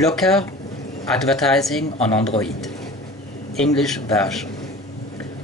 Blocker advertising on Android. English version.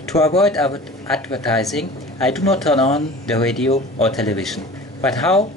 To avoid advertising, I do not turn on the radio or television. But how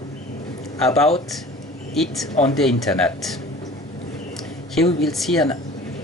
about it on the internet? Here we will see an,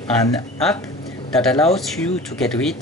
an app that allows you to get rid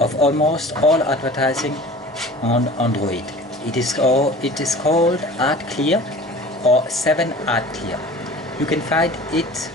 of almost all advertising on Android. It is, it is called AdClear or 7 AdClear. You can find it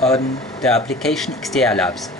on the application XDA Labs.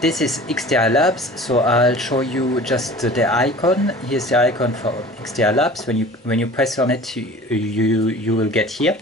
This is XDA Labs, so I'll show you just the icon. Here's the icon for XDA Labs. When you when you press on it, you you, you will get here.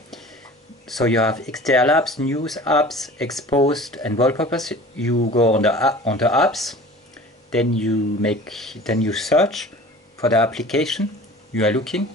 So you have XDA Labs, News Apps, Xposed, and Wallpapers. You go on the on the apps, then you make then you search for the application you are looking.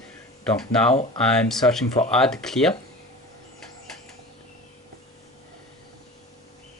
Donc now I'm searching for AdClear.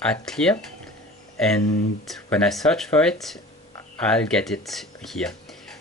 AdClear and when I search for it I'll get it here.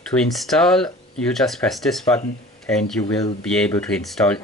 To install you just press this button and you will be able to install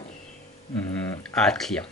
um, AdClear.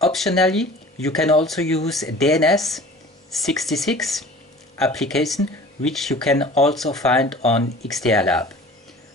Optionally, you can also use DNS 66 application which you can also find on XDA Lab.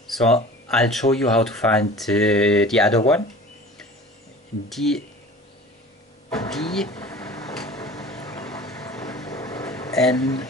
So I'll show you how to find uh, the other one. D D N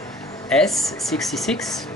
S 66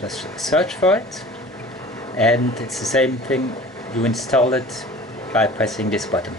just search for it and it's the same thing you install it by pressing this button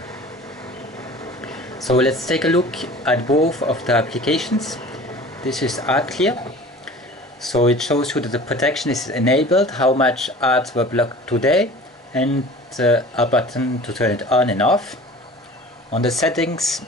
so let's take a look at both of the applications. This is AdClear so it shows you that the protection is enabled how much ads were blocked today and uh, a button to turn it on and off. On the settings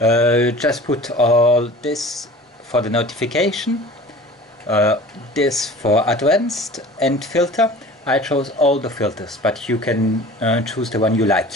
uh, just put all this for the notification uh, this for advanced and filter. I chose all the filters but you can uh, choose the one you like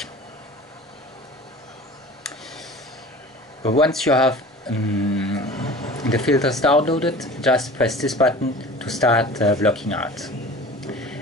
once you have um, the filters downloaded just press this button to start uh, blocking ads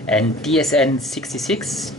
and DSN 66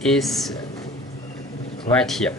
is right here.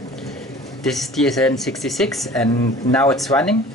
This is DSN 66 and now it's running.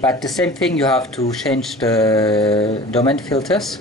But the same thing you have to change the domain filters.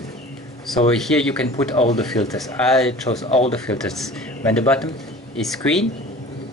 So here you can put all the filters. I chose all the filters. When the button is green,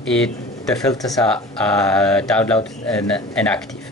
it, the filters are, downloaded and, and active.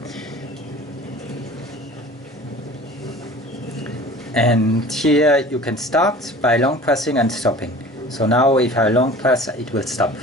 And here you can start by long pressing and stopping. So now if I long press, it will stop.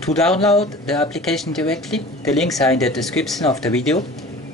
To download the application directly, the links are in the description of the video.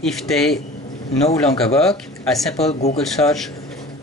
If they no longer work, a simple Google search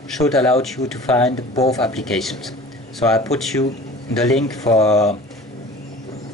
should allow you to find both applications. So I put you the link for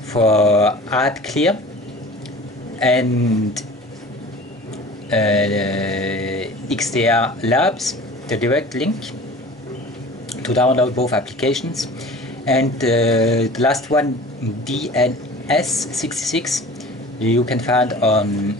for AdClear and uh, XDA Labs, the direct link to download both applications and uh, the last one DNS66 you can find on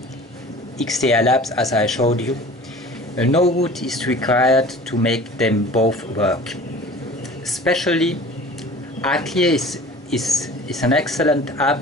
XDA Labs as I showed you. A no root is required to make them both work. Especially AdClear is, is, is an excellent app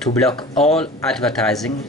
to block all advertising,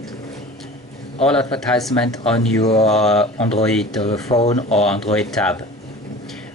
all advertisement on your Android phone or Android tab.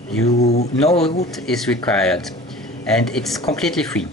You no root is required and it's completely free.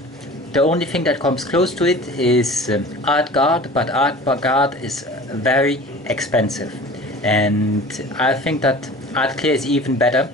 The only thing that comes close to it is um, AdGuard, but AdGuard is very expensive. And I think that AdClear is even better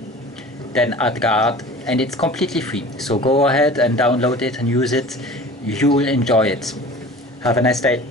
than AdGuard and it's completely free. So go ahead and download it and use it. You will enjoy it. Have a nice day.